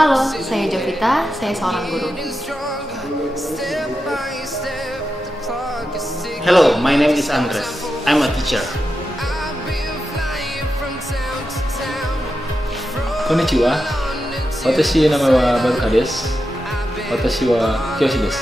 Halo, saya Jovita, saya seorang guru. Hello, my name is Andres. I'm a teacher. Konnichiwa. Watashi nama wa Baruka desu. Watashi wa Kyoshi desu.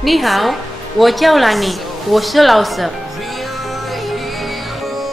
Ni hao, wo jiao Lani, wo shi lao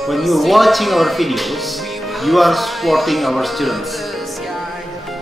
When you're watching our videos, you are supporting our students.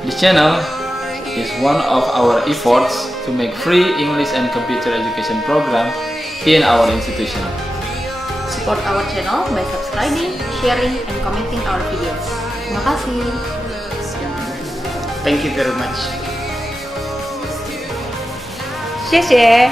This channel is one of our efforts to make free English and computer education program in our institution. Support our channel by subscribing, sharing, and commenting our videos. Terima kasih. Thank you very much. 谢谢。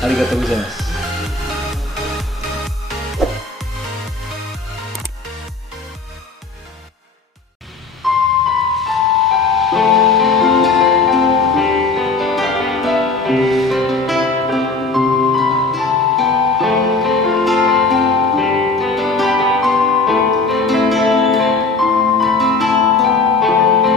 Arigatou gozaimasu.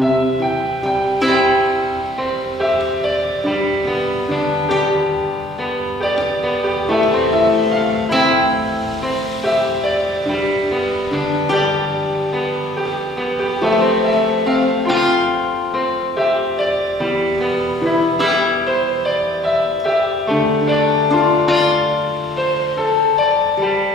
Música